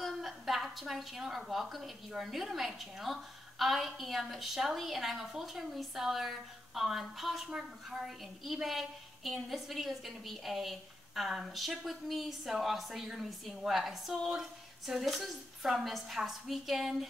welcome back to my channel, or welcome if you are new to my channel. I am Shelly, and I'm a full-time reseller on Poshmark, Mercari, and eBay. And this video is going to be a um, ship with me, so also you're going to be seeing what I sold. So this was from this past weekend.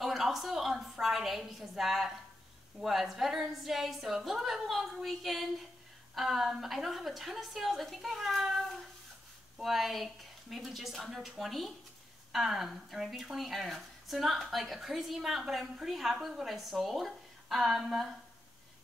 Oh, and also on Friday, because that was Veterans Day, so a little bit of a longer weekend. Um, I don't have a ton of sales. I think I have like maybe just under 20, um, or maybe 20, I don't know. So not like a crazy amount, but I'm pretty happy with what I sold. Um,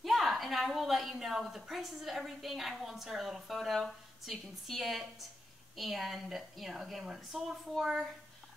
yeah, and I will let you know the prices of everything. I will insert a little photo so you can see it and, you know, again, what it sold for.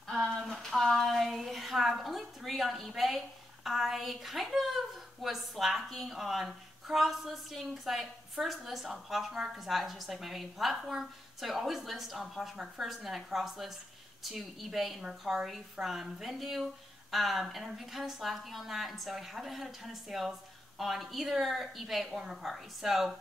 Um, I have only three on eBay. I kind of was slacking on cross listing because I first list on Poshmark because that is just like my main platform. So I always list on Poshmark first and then I cross list to eBay and Mercari from Vendoo. Um, and I've been kind of slacking on that and so I haven't had a ton of sales on either eBay or Mercari. So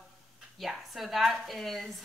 yeah, so that is,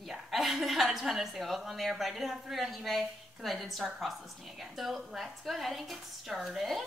yeah, I haven't had a ton of sales on there, but I did have three on eBay because I did start cross listing again. So let's go ahead and get started.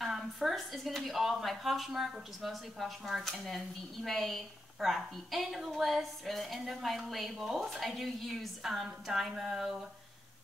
Um, first is going to be all of my Poshmark, which is mostly Poshmark, and then the eBay are at the end of the list, or the end of my labels. I do use um, Dymo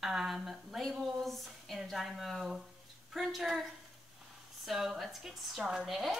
um, labels and a Dymo printer. So let's get started.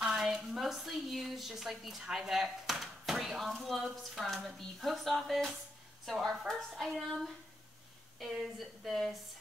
I mostly use just like the Tyvek free envelopes from the post office. So our first item is this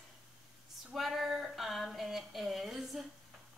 sweater, um, and it is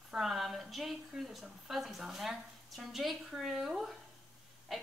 from J. Crew. There's some fuzzies on there. It's from J. Crew.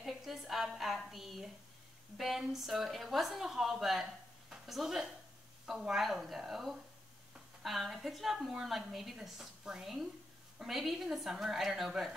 Picked this up at the bin, so it wasn't a haul, but it was a little bit a while ago. Um, I picked it up more in like maybe the spring, or maybe even the summer. I don't know, but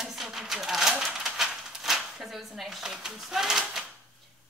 I still picked it up because it was a nice. Crew sweater.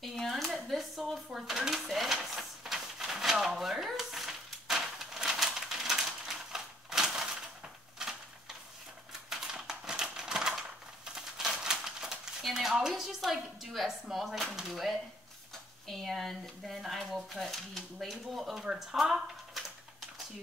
And this sold for $36. And I always just like do as small as I can do it. And then I will put the label over top to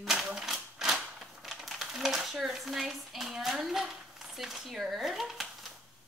make sure it's nice and secured.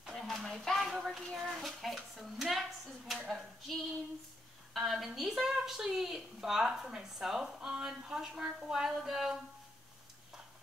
I have my bag over here. Okay, so next is a pair of jeans. Um, and these I actually bought for myself on Poshmark a while ago.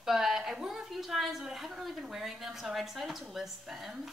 But I wore them a few times, but I haven't really been wearing them, so I decided to list them.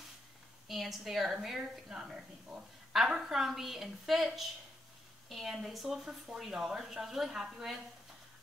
And so they are American, not American Eagle, Abercrombie and Fitch, and they sold for $40, which I was really happy with.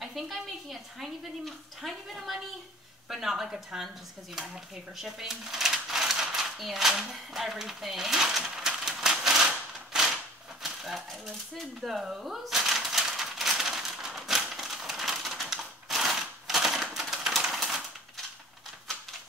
I think I'm making a tiny bit, tiny bit of money, but not like a ton, just because you know I have to pay for shipping and everything. But I listed those.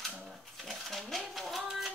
So let's get the label on.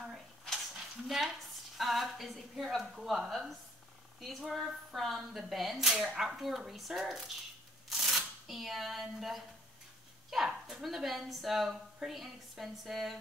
All right. Next up is a pair of gloves. These were from the bin. They are outdoor research. And yeah, they're from the bin, so pretty inexpensive.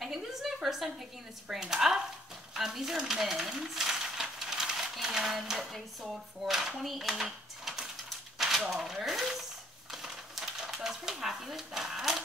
I think this is my first time picking this brand up. Um, these are men's, and they sold for $28. So I was pretty happy with that.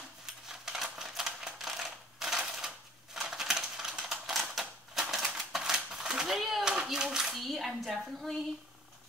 This you will see, I'm definitely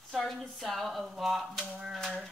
starting to sell a lot more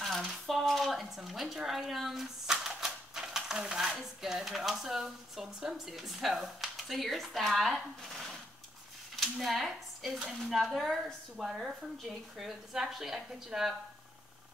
um, fall and some winter items. So that is good. But also sold swimsuits. So, so here's that. Next is another sweater from J. Crew. This actually, I picked it up,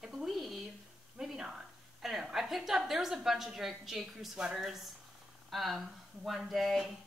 I believe, maybe not. I don't know. I picked up, there was a bunch of J. J. Crew sweaters um, one day,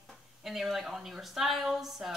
and they were like all newer styles, so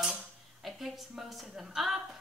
I picked most of them up.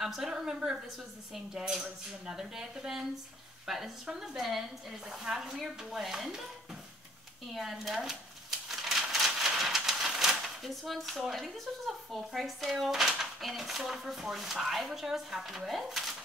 Um, so I don't remember if this was the same day or this is another day at the bins. But this is from the Bend. It is a cashmere blend. And uh, this one sold, I think this was a full price sale, and it sold for 45 which I was happy with.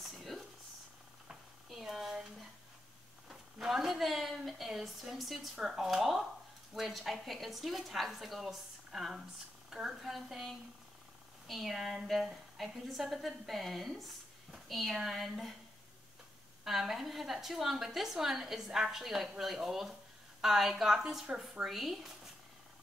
Swimsuits. And one of them is swimsuits for all, which I picked, it's new with tags, it's like a little um, skirt kind of thing. And I picked this up at the bins. And um, I haven't had that too long, but this one is actually like really old. I got this for free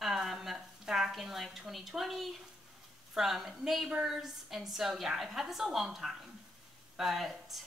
um, back in like 2020 from neighbors. And so, yeah, I've had this a long time, but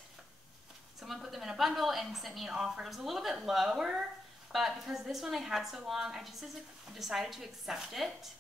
someone put them in a bundle and sent me an offer. It was a little bit lower, but because this one I had so long, I just decided to accept it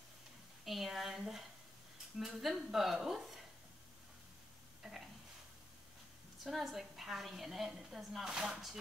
and move them both. Okay. This one has like padding in it and it does not want to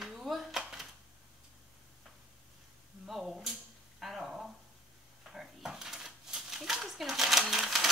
mold at all. Alrighty. I think I'm just going to put these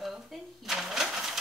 both in here.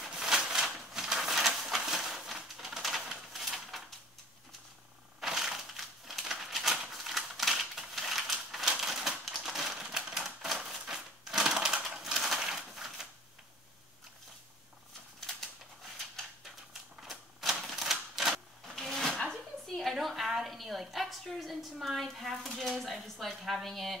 Into my packages. I just like having it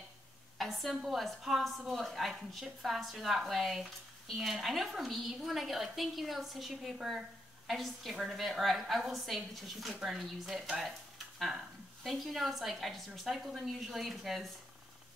as simple as possible. I can ship faster that way. And I know for me, even when I get like thank you notes, tissue paper, I just get rid of it or I, I will save the tissue paper and use it. But um, thank you notes, like I just recycle them usually because,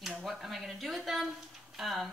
you know, what am I going to do with them? Um,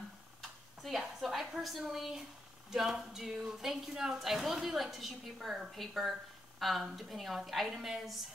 so yeah, so I personally don't do thank you notes. I will do like tissue paper or paper, um, depending on what the item is.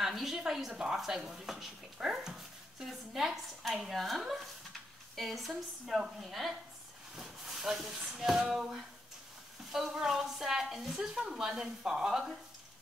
Um, usually if I use a box, I will do tissue paper. So this next item is some snow pants, like the snow overall set. And this is from London Fog.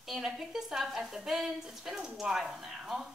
And I picked this up at the bins. It's been a while now.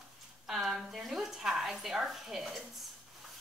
Um, they're new with tags. They are kids.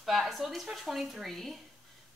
But I sold these for 23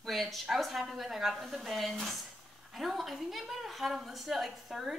which I was happy with. I got them at the bins. I don't, I think I might have had them listed at like 35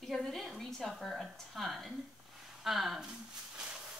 because they didn't retail for a ton. Um,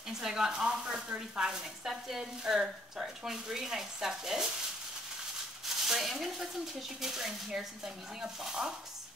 and so I got an offer of 35 and accepted, or sorry, 23 and I accepted. But I am going to put some tissue paper in here since I'm using a box.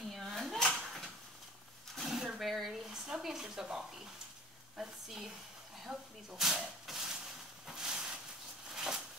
And these are very, snow pants are so bulky. Let's see, I hope these will fit.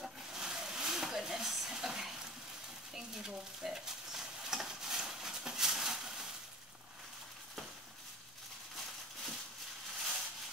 Oh goodness, okay, I think these will fit.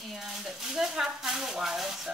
And these I've had kind of a while, so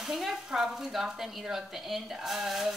I think I probably got them either at the end of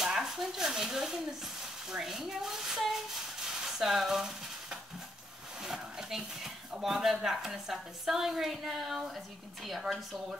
last winter or maybe like in the spring, I would say. So, you know, I think a lot of that kind of stuff is selling right now. As you can see, I've already sold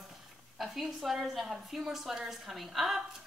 a few sweaters and I have a few more sweaters coming up.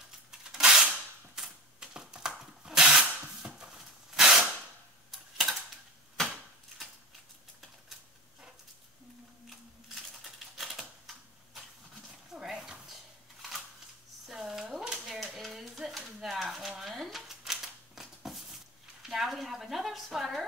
Now we have another sweater.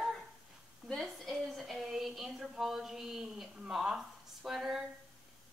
This is a Anthropologie moth sweater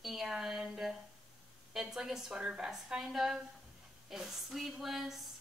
and it's like a sweater vest kind of. It's sleeveless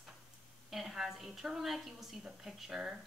and it has a turtleneck. You will see the picture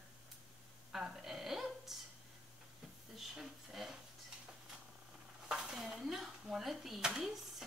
of it. This should fit in one of these.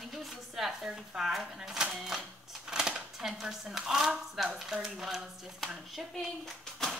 think it was listed at 35 and I 10% off, so that was 31 was discounted shipping,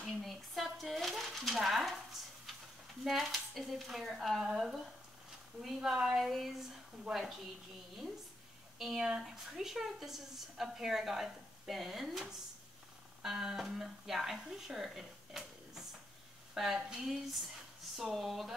and they accepted that. Next is a pair of Levi's wedgie jeans, and I'm pretty sure this is a pair I got at the bins. Um, yeah, I'm pretty sure it is. But these sold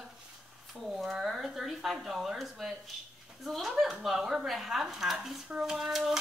for $35, which is a little bit lower, but I have had these for a while.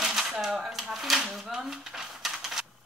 And so I was happy to move them.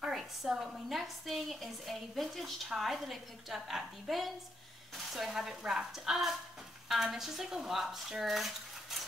Alright, so my next thing is a vintage tie that I picked up at the bins. So I have it wrapped up. Um, it's just like a lobster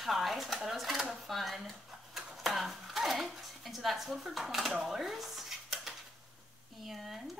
tie, so I thought it was kind of a fun um, print. And so that sold for $20. And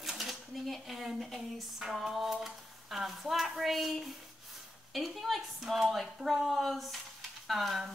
I'm just putting it in a small um, flat rate. Anything like small, like bras, um,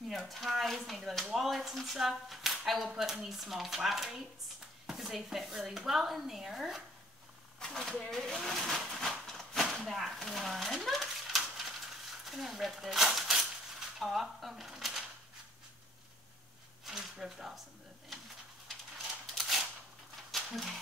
you know, ties, maybe like wallets and stuff, I will put in these small flat rates because they fit really well in there. So there is that one. I'm gonna rip this off. Oh no. I just ripped off some of the things. Okay.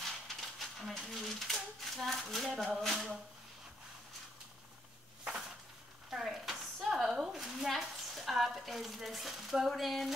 I might reprint that label. Alright, so next up is this Boden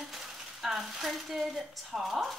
um, printed top.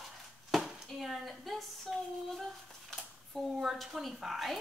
And this sold for 25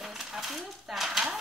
I was happy with that.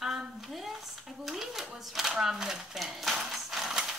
Um, this, I believe it was from the bins.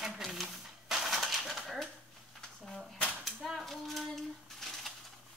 I'm pretty sure. So I have that one.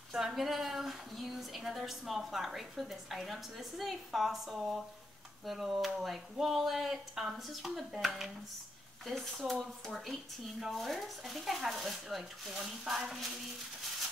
So I'm gonna use another small flat rate for this item. So this is a fossil little like wallet. Um, this is from the bins. This sold for $18. I think I had it listed like 25 maybe.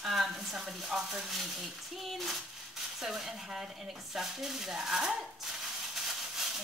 Um, and somebody offered me 18. So I went ahead and accepted that.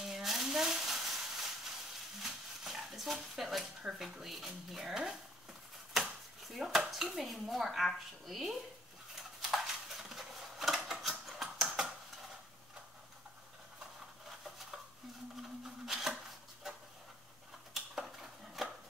And yeah, this will fit like perfectly in here. So we don't have too many more actually.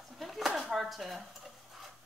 Sometimes these are hard to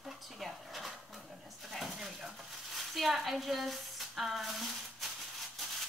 put together. Oh my goodness. Okay, here we go. So yeah, I just um,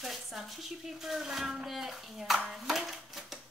put some tissue paper around it and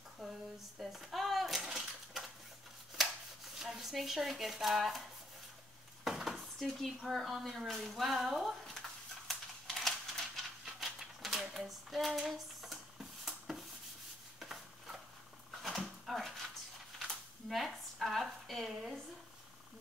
close this up. And just make sure to get that sticky part on there really well. So there is this. Alright, next up is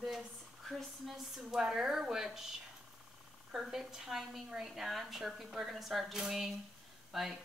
this Christmas sweater, which perfect timing right now. I'm sure people are going to start doing like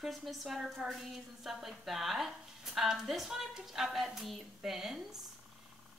Christmas sweater parties and stuff like that. Um, this one I picked up at the bins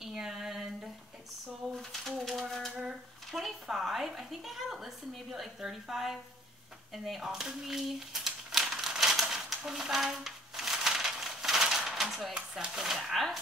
and it sold for 25 I think I had it listed maybe at like 35 and they offered me 25 and so I accepted that.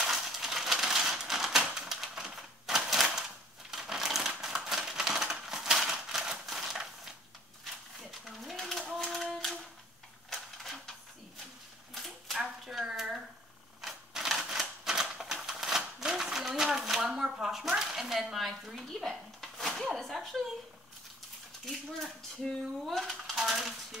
too hard to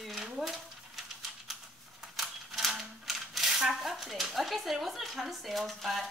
um, pack up today. Like I said, it wasn't a ton of sales, but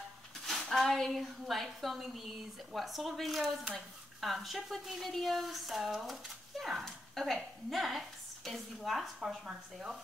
I like filming these what sold videos and like um, ship with me videos. So yeah. Okay, next is the last Poshmark sale.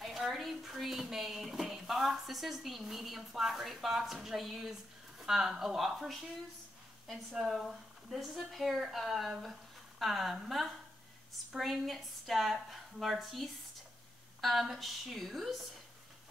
I already pre-made a box. This is the medium flat rate box, which I use um, a lot for shoes. And so this is a pair of um, Spring Step L'Artiste um, shoes.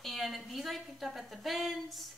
And these I picked up at the bins.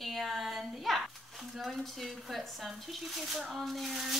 And yeah, I'm going to put some tissue paper on there.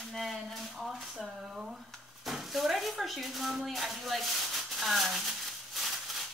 And then I'm also, so what I do for shoes normally, I do like, um,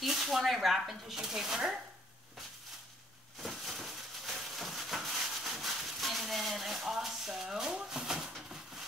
each one I wrap in tissue paper. And then I also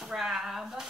grab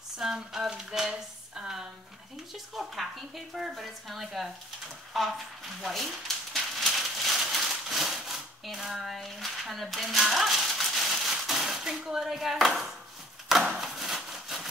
some of this, um, I think it's just called packing paper, but it's kind of like a off-white. And I kind of bend that up, crinkle it, I guess.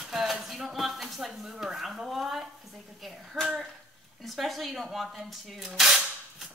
Because you don't want them to like move around a lot, because they could get hurt. And especially you don't want them to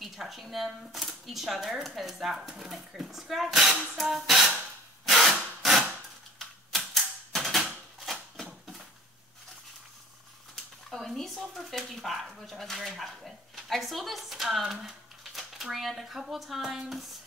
be touching them, each other, because that can like create scratches and stuff. Oh, and these sold for 55 which I was very happy with. I've sold this um, brand a couple times,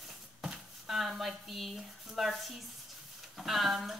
um, like the L'Artiste, um,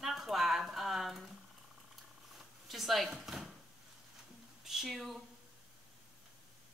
not collab, um, just like shoe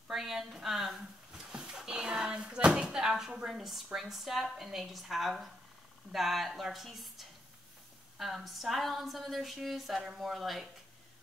brand. Um, and because I think the actual brand is Spring Step, and they just have that L'Artiste um, style on some of their shoes that are more like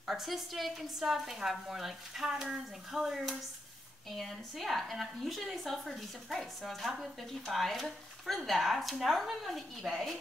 artistic and stuff. They have more like patterns and colors. And so yeah, and usually they sell for a decent price. So I was happy with 55 for that. So now we're going moving on to eBay.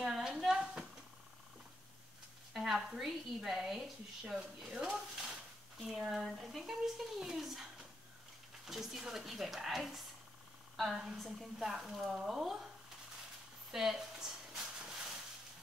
And I have three eBay to show you. And I think I'm just going to use just these little eBay bags. Um, because I think that will fit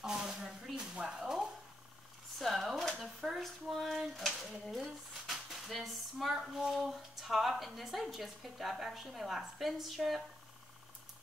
all of them pretty well. So the first one is this Smartwool top, and this I just picked up actually my last bin strip.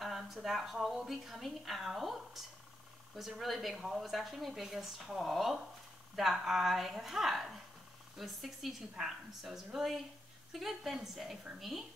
Um, so that haul will be coming out. It was a really big haul. It was actually my biggest haul that I have had. It was 62 pounds, so it was a really it's a good Ben's day for me.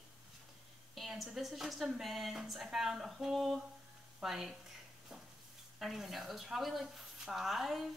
And so this is just a men's. I found a whole like I don't even know. It was probably like five,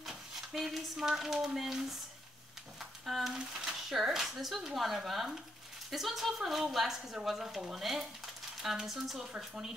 maybe Smartwool men's um, shirts. This was one of them. This one sold for a little less because there was a hole in it. Um, this one sold for $20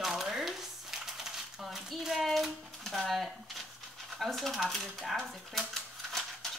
on eBay, but I was so happy with that. It was a quick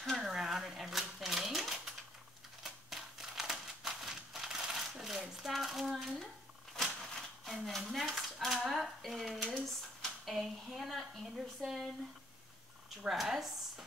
turnaround and everything. So there's that one. And then next up is a Hanna Andersson dress.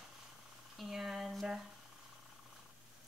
And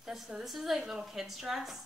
that's, so this is like little kid's dress.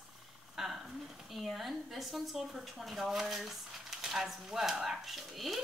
Um, and this one sold for $20 as well, actually.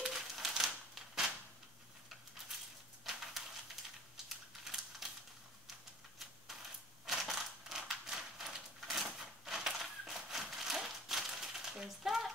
there's that.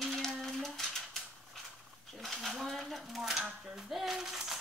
And just one more after this.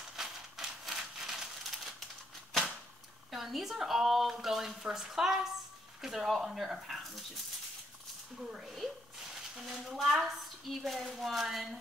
Now, and these are all going first class because they're all under a pound, which is great. And then the last eBay one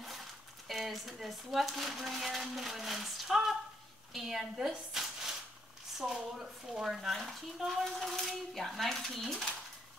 is this Lucky brand women's top. And this sold for $19, I believe. Yeah, 19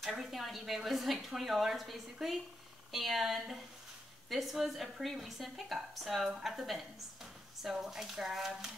everything on eBay was like $20 basically. And this was a pretty recent pickup, so at the bins. So I grabbed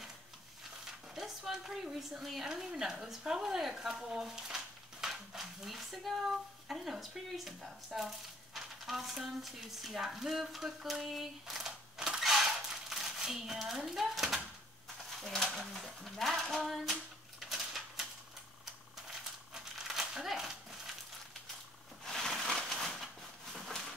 this one pretty recently. I don't even know. It was probably like a couple weeks ago. I don't know. It's pretty recent though. So awesome to see that move quickly. And that one.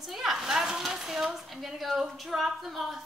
So yeah, that's all my sales. I'm gonna go drop them off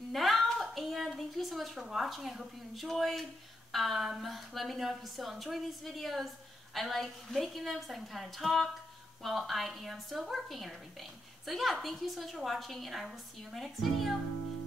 now, and thank you so much for watching. I hope you enjoyed. Um, let me know if you still enjoy these videos. I like making them because I can kind of talk while I am still working and everything. So yeah, thank you so much for watching, and I will see you in my next video.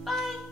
Bye!